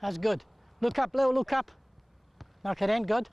That's good. Look up, Lou, look up. Knock it in, good.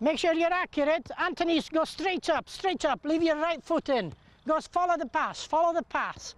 Make sure you're accurate. Anthony, go straight up, straight up. Leave your right foot in. Go follow the pass, follow the pass.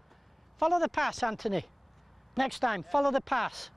Follow the pass, Anthony. Next time, follow the pass.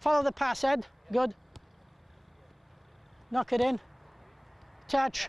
Follow the pass, Ed. Good. Knock it in. Touch.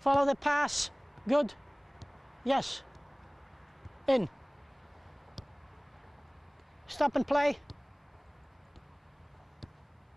Follow the pass. Good. Yes. In. Stop and play.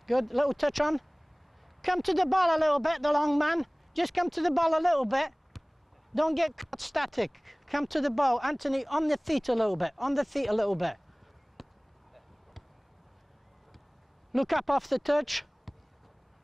Good, little touch on. Come to the ball a little bit, the long man. Just come to the ball a little bit. Don't get caught static. Come to the ball. Anthony, on the feet a little bit, on the feet a little bit. Look up off the touch.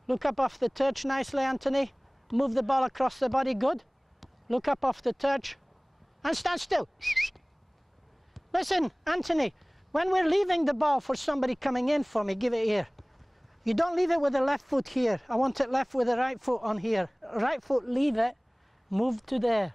Look up off the touch nicely, Anthony. Move the ball across the body, good. Look up off the touch. And stand still. Listen, Anthony, when we're leaving the ball for somebody coming in for me, give it here. You don't leave it with the left foot here. I want it left with the right foot on here. Right foot, leave it, move to there.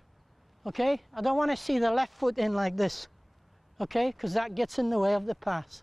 Okay? I don't want to see the left foot in like this. Okay? Because that gets in the way of the pass.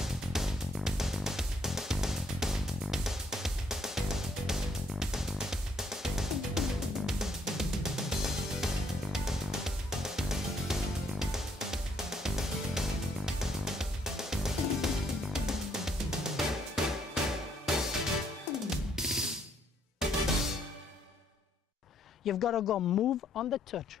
You've got to go move on the touch.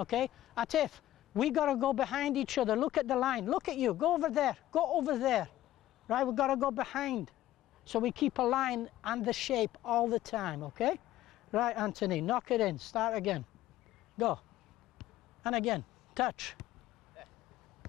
Okay? Atif, we got to go behind each other. Look at the line. Look at you. Go over there. Go over there. Right? We've got to go behind. So we keep a line and the shape all the time. Okay? Right, Anthony. Knock it in. Start again. Go. And again. Touch.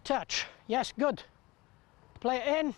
Touch. Yes, good. Play it in.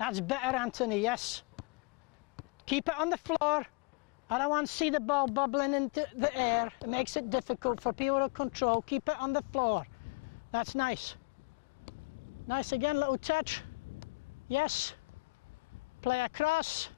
That's better, Anthony. Yes. Keep it on the floor. I don't want to see the ball bubbling into the air. It makes it difficult for people to control. Keep it on the floor. That's nice. Nice again, little touch. Yes. Play across.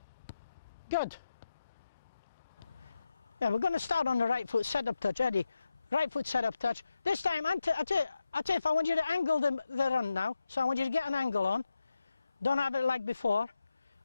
Good. Yeah, we're going to start on the right foot setup touch, Eddie. Right foot setup touch. This time, I tell, I want you to angle the, the run now, so I want you to get an angle on. Don't have it like before.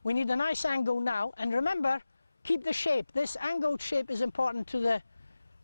We need a nice angle now. And remember, keep the shape. This angled shape is important to the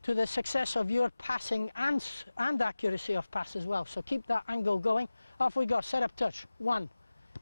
to the success of your passing and and accuracy of pass as well. So keep that angle going. Off we go. Set up touch. One.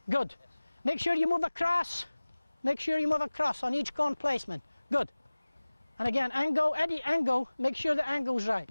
Good. Make sure you move across. Make sure you move across on each cone placement. Good. And again, angle, any angle. Make sure the angle's right.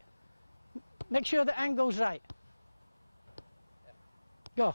Make sure the angle's right. Go.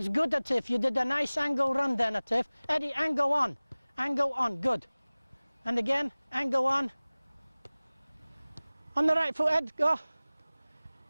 That's good, Atif. You did a nice angle run there, Atif. Eddie, angle on. Angle on. Good. And again, angle on. On the right foot, Ed. Go.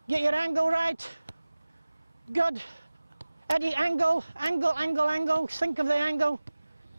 Get your angle right. Good. Eddie, angle, angle, angle, angle. Think of the angle.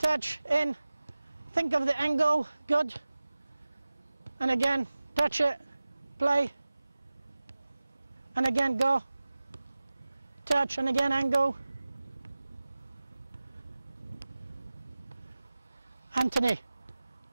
Touch, in. Think of the angle. Good. And again, touch it. Play. And again, go. Touch, and again, angle. Anthony,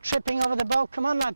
tripping over the ball. Come on, lad.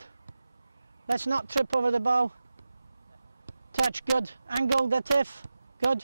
Let's not trip over the ball. Touch, good. Angle Atif. Good.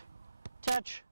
Touch.